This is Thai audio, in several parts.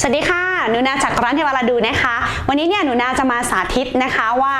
สวัสดีค่ะหนูนาจากร้านเทวราดูนะคะ วันนี้เนี่ยหนูนาจะมาสาธิตนะคะว่า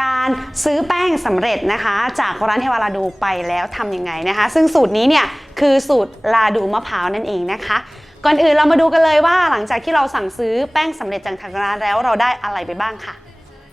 การซื้อแป้งสำเร็จนะคะ จากร้านเทวราดูไปแล้วทำยังไงนะคะ ซึ่งสูตรนี้เนี่ยคือสูตรลาดูมะพร้าวนั่นเองนะคะ ก่อนอื่นเรามาดูกันเลยว่าหลังจากที่เราสั่งซื้อแป้งสำเร็จจากทางร้านแล้วเราได้อะไรไปบ้างค่ะ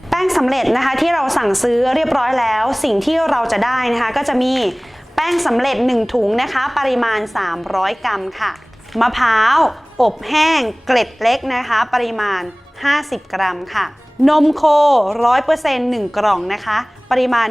แป้งสำเร็จนะคะที่เราสั่งซื้อเรียบร้อยแล้ว สิ่งที่เราจะได้นะคะก็จะมีแป้งสำเร็จ 1 ถุงนะคะ ปริมาณ 300 กรัมค่ะ มะพร้าว อบแห้ง เกล็ดเล็กนะคะ ปริมาณ 50 กรัมค่ะ นมโค 100% 1 กล่องนะคะ ปริมาณ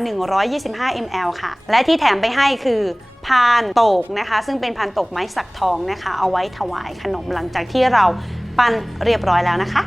125 ml ค่ะ และที่แถมไปให้คือพานโตกนะคะ ซึ่งเป็นพานโตกไม้สักทองนะคะ เอาไว้ถวายขนมหลังจากที่เราปั้นเรียบร้อยแล้วนะคะ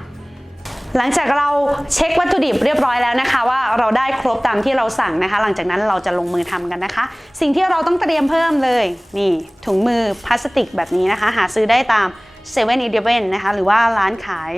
หลังจากเราเช็ควัตถุดิบเรียบร้อยแล้วนะคะ ว่าเราได้ครบตามที่เราสั่งนะคะ หลังจากนั้นเราจะลงมือทำกันนะคะ สิ่งที่เราต้องเตรียมเพิ่มเลยนี่ถุงมือพลาสติกแบบนี้นะคะ หาซื้อได้ตาม7 e เ e ่ e อนะคะ หรือว่าร้านขาย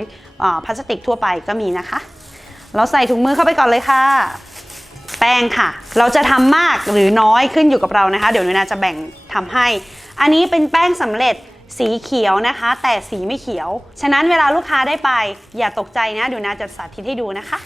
พลาสติกทั่วไปก็มีนะคะ เราใส่ถุงมือเข้าไปก่อนเลยค่ะ แป้งค่ะ เราจะทำมากหรือน้อยขึ้นอยู่กับเรานะคะ เดี๋ยวนูนาจะแบ่งทำให้ อันนี้เป็นแป้งสำเร็จ สีเขียวนะคะ แต่สีไม่เขียว ฉะนั้นเวลาลูกค้าได้ไป อย่าตกใจนะเดี๋ยวนาจะสาธิตให้ดูนะคะ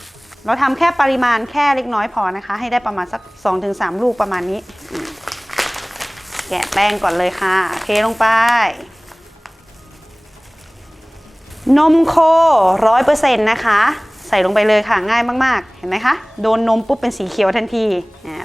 เราทำแค่ปริมาณแค่เล็กน้อยพอนะคะ ให้ได้ประมาณสัก 2-3 ลูกประมาณนี้ แกะแป้งก่อนเลยค่ะ เทลงไป นมโคร้อยเปอร์เซ็นต์นะคะใส่ลงไปเลยค่ะง่ายมากๆ เห็นไหมคะ โดนนมปุ๊บเป็นสีเขียวทันที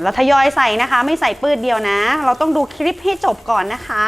เราทยอยใส่นะคะ ไม่ใส่ปื้ดเดียวนะ เราต้องดูคลิปให้จบก่อนนะคะ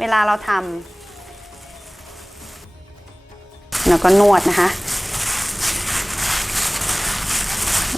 เวลาเราทำแล้วก็นวดนะคะ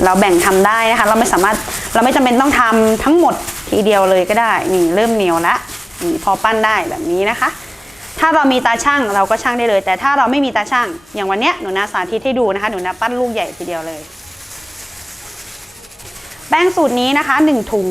เราแบ่งทำได้นะคะ เราไม่สามารถเราไม่จำเป็นต้องทำทั้งหมดทีเดียวเลยก็ได้นี่เริ่มเหนียวละนี่พอปั้นได้แบบนี้นะคะ ถ้าเรามีตาช่างเราก็ช่างได้เลย แต่ถ้าเราไม่มีตาช่างอย่างวันเนี้ยหนูนาสาธิตให้ดูนะคะหนูนาปั้นลูกใหญ่ทีเดียวเลย แป้งสูตรนี้นะคะ 1 ถุง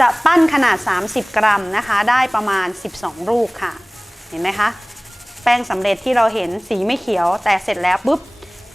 จะปั้นขนาด 30 กรัมนะคะ ได้ประมาณ 12 ลูกค่ะ เห็นไหมคะ แป้งสำเร็จที่เราเห็นสีไม่เขียว แต่เสร็จแล้วปุ๊บ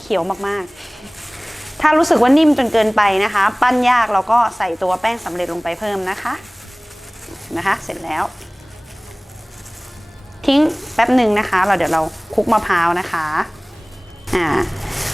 เขียวมากๆ ถ้ารู้สึกว่านิ่มจนเกินไปนะคะ ปั้นยากเราก็ใส่ตัวแป้งสำเร็จลงไปเพิ่มนะคะนะคะ เสร็จแล้ว ทิ้งแป๊บหนึ่งนะคะ เราเดี๋ยวเราคลุกมะพร้าวนะคะอ่า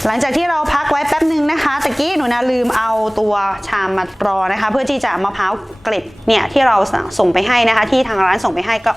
หลังจากที่เราพักไว้แป๊บหนึ่งนะคะตะกี้หนูนะลืมเอาตัวชามมารอนะคะ เพื่อที่จะมะพร้าวเกล็ดเนี่ยที่เราส่งไปให้นะคะ ที่ทางร้านส่งไปให้ก็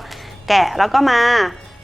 แกะแล้วก็มา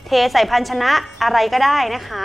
เทใส่ภาชนะอะไรก็ได้นะคะ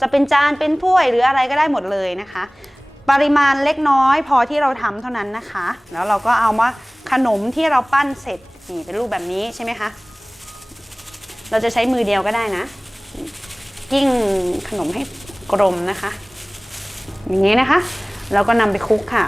จะเป็นจานเป็นถ้วยหรืออะไรก็ได้หมดเลยนะคะ ปริมาณเล็กน้อยพอที่เราทำเท่านั้นนะคะ แล้วเราก็เอามาขนมที่เราปั้นเสร็จนี่เป็นรูปแบบนี้ใช่ไหมคะเราจะใช้มือเดียวก็ได้นะกิ้งขนมให้กลมนะคะ อย่างนี้นะคะ แล้วก็นำไปคลุกค่ะ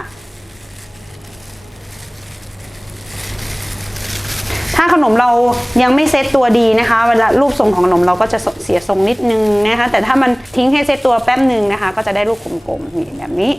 ถ้าขนมเรายังไม่เซตตัวดีนะคะ เวลารูปทรงของขนมเราก็จะเสียทรงนิดนึงนะคะ แต่ถ้ามันทิ้งให้เซตตัวแป๊บหนึ่งนะคะ ก็จะได้รูปกลมๆนี่แบบนี้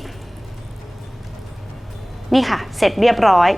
นี่ค่ะ เสร็จเรียบร้อย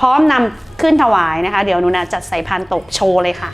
พร้อมนำขึ้นถวายนะคะ เดี๋ยวหนูนาจัดใส่พานตกโชว์เลยค่ะ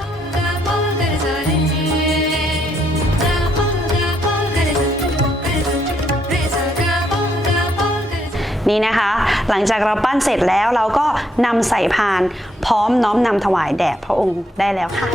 นี่นะคะ หลังจากเราปั้นเสร็จแล้วเราก็นำใส่พาน พร้อมน้อมนำถวายแด่พระองค์ได้แล้วค่ะ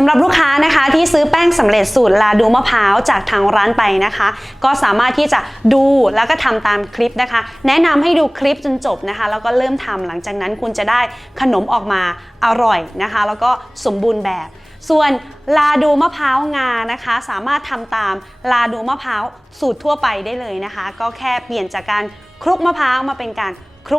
สำหรับลูกค้านะคะที่ซื้อแป้งสำเร็จสูตรลาดูมะพร้าวจากทางร้านไปนะคะ ก็สามารถที่จะดูแล้วก็ทำตามคลิปนะคะ แนะนำให้ดูคลิปจนจบนะคะ แล้วก็เริ่มทำหลังจากนั้นคุณจะได้ขนมออกมาอร่อยนะคะ แล้วก็สมบูรณ์แบบ ส่วนลาดูมะพร้าวงานะคะ สามารถทำตามลาดูมะพร้าวสูตรทั่วไปได้เลยนะคะ ก็แค่เปลี่ยนจากการคลุกมะพร้าวมาเป็นการ คลุ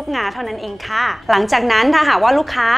กงาเท่านั้นเองค่ะ หลังจากนั้นถ้าหากว่าลูกค้า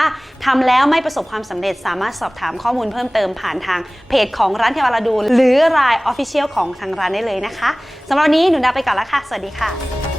ทำแล้วไม่ประสบความสำเร็จสามารถสอบถามข้อมูลเพิ่มเติมผ่านทางเพจของร้านเทวราดู หรือรายออฟฟิเชียลของทางร้านได้เลยนะคะสำหรับวันนี้หนูนาไปก่อนแล้วค่ะ สวัสดีค่ะ